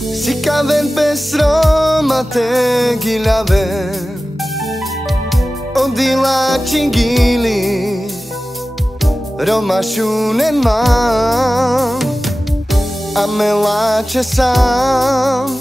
Si ka ven pes Roma te gilave O dila cingili Roma shune ma. A me la sam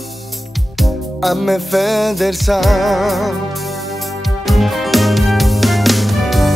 A me feder sam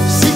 Si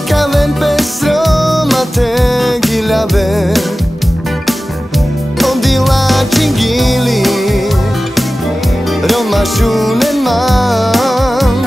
shule mam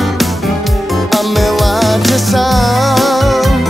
amewaje sam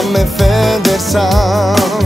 amefede sam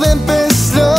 ven peslo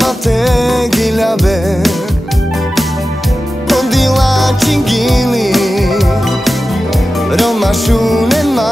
mate gilabe Ondi la chingili Roma shule ma.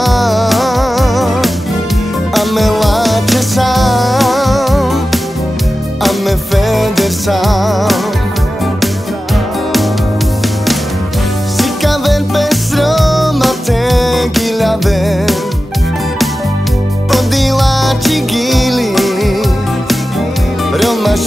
Ame la chesam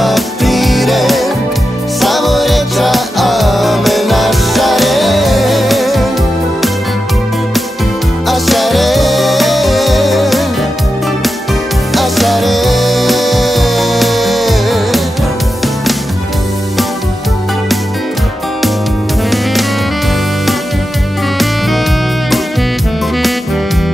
my feet.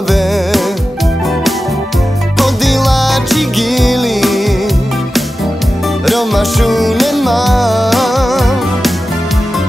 glave. Podilači gili Romašu nema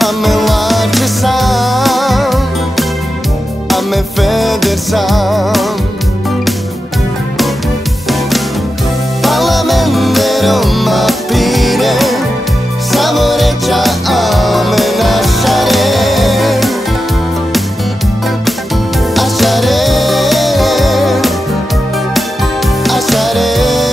A me lače sam A me feder sam.